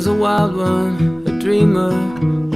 was a wild one, a dreamer,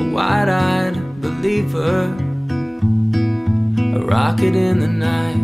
a wide eyed believer, a rocket in the night.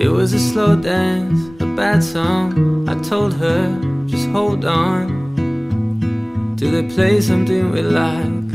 It was a slow dance, a bad song. I told her, just hold on till they play something we like.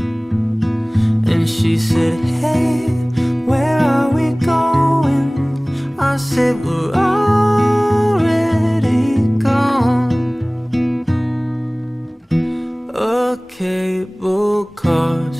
And she said, Hey,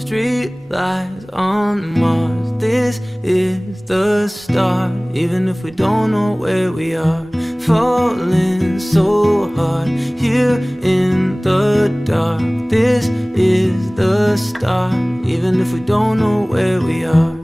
street lights on Mars. This is the start, even if we don't know where we are. Falling so hard here in the dark. This is the start, even if we don't know where we are.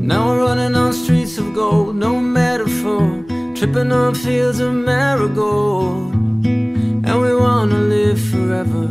Now we're running on streets of gold, no metaphor. Tripping on fields of marigold. And we wanna live forever.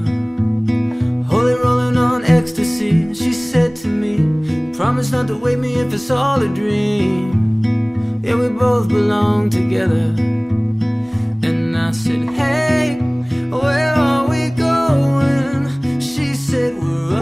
Holy rolling on ecstasy. She said to me, Promise not to wake me if it's all a dream. Yeah, we both belong together. And I said, Hey, where are we going? She said, We're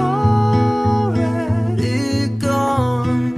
already gone.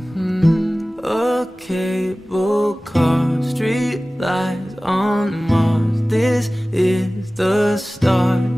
Mhm. A cable car,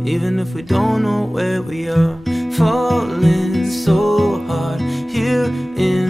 even if we don't know where we are. Falling so hard here in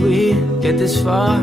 we get this far?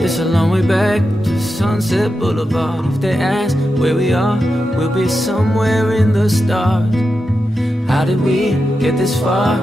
It's a long way back to Sunset Boulevard. If they ask where we are, we'll be somewhere in the stars. How did we get this far?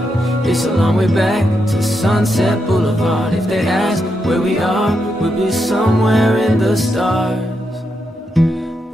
It's a long way back to Sunset Boulevard. If they ask where we are, we'll be somewhere in the stars.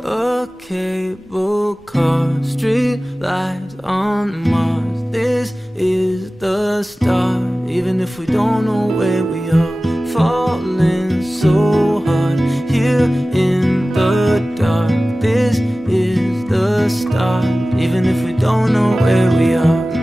A cable car, street lights on Mars. This is the start, even if we don't know where we are. Falling so hard here in the dark. This is the start, even if we don't know where we are.